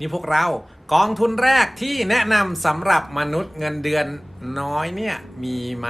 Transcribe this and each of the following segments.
นี่พวกเรากองทุนแรกที่แนะนำสำหรับมนุษย์เงินเดือนน้อยเนี่ยมีไหม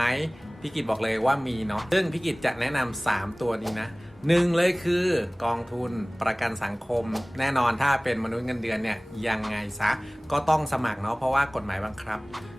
พี่กิจบอกเลยว่ามีเนาะซึ่งพี่กิจจะแนะนำ3ตัวนี้นะหนึ่งเลยคือกองทุนประกันสังคม แน่นอนถ้าเป็นมนุษย์เงินเดือนเนี่ยยังไงซะก็ต้องสมัครเนาะเพราะว่ากฎหมายบังคับ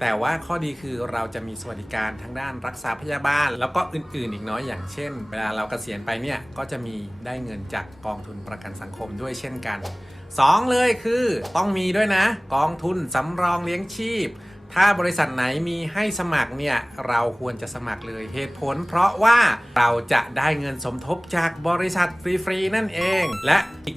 แต่ว่าข้อดีคือเราจะมีสวัสดิการทั้งด้านรักษาพยาบาล แล้วก็อื่นๆอีกเน้อยอย่างเช่น เวลาเราเกษียณไปเนี่ยก็จะมีได้เงินจากกองทุนประกันสังคมด้วยเช่นกัน 2 เลยคือต้องมีด้วยนะ กองทุนสำรองเลี้ยงชีพ ถ้าบริษัทไหนมีให้สมัครเนี่ยเราควรจะสมัครเลยเหตุผล เพราะว่าเราจะได้เงินสมทบจากบริษัทฟรีๆนั่นเอง และอีก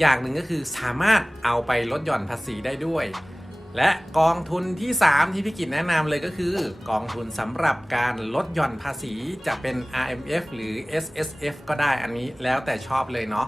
อย่างหนึ่งก็คือสามารถเอาไปลดหย่อนภาษีได้ด้วย และกองทุนที่ 3 ที่พี่กิจแนะนำเลยก็คือ กองทุนสำหรับการลดหย่อนภาษีจะเป็น RMF หรือ SSF ก็ได้อันนี้แล้วแต่ชอบเลยเนาะ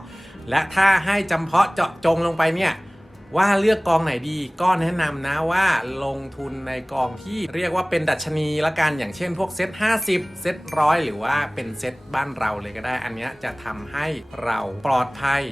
และถ้าให้จำเพาะเจาะจงลงไปเนี่ย ว่าเลือกกองไหนดีก็แนะนำนะว่าลงทุนในกองที่เรียกว่าเป็นดัชนีละกันอย่างเช่นพวกเซ็ต50 เซ็ตร้อยหรือว่าเป็นเซ็ตบ้านเราเลยก็ได้ อันนี้จะทำให้เราปลอดภัย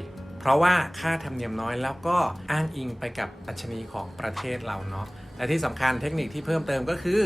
เพราะว่าค่าธรรมเนียมน้อยแล้วก็อ้างอิงไปกับดัชนีของประเทศเราเนาะและที่สำคัญเทคนิคที่เพิ่มเติมก็คือ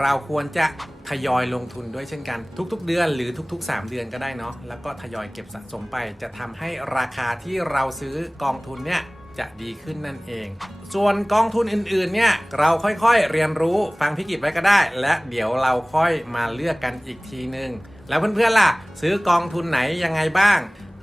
เราควรจะทยอยลงทุนด้วยเช่นกันทุกๆ เดือนหรือทุก ๆ 3 เดือนก็ได้เนาะแล้วก็ทยอยเก็บสะสมไป จะทำให้ราคาที่เราซื้อกองทุนเนี่ย จะดีขึ้นนั่นเอง ส่วนกองทุนอื่นๆเนี่ยเราค่อยๆเรียนรู้ฟังพิกิจไว้ก็ได้ และเดี๋ยวเราค่อยมาเลือกกันอีกทีนึง แล้วเพื่อนๆล่ะ ซื้อกองทุนไหนยังไงบ้าง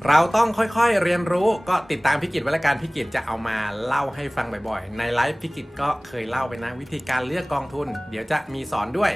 เราต้องค่อยๆเรียนรู้ก็ติดตามพิกิจไว้ละกันพิกิจจะเอามาเล่าให้ฟังบ่อยๆ ในไลฟ์พิกิจก็เคยเล่าไปนะวิธีการเลือกกองทุน เดี๋ยวจะมีสอนด้วย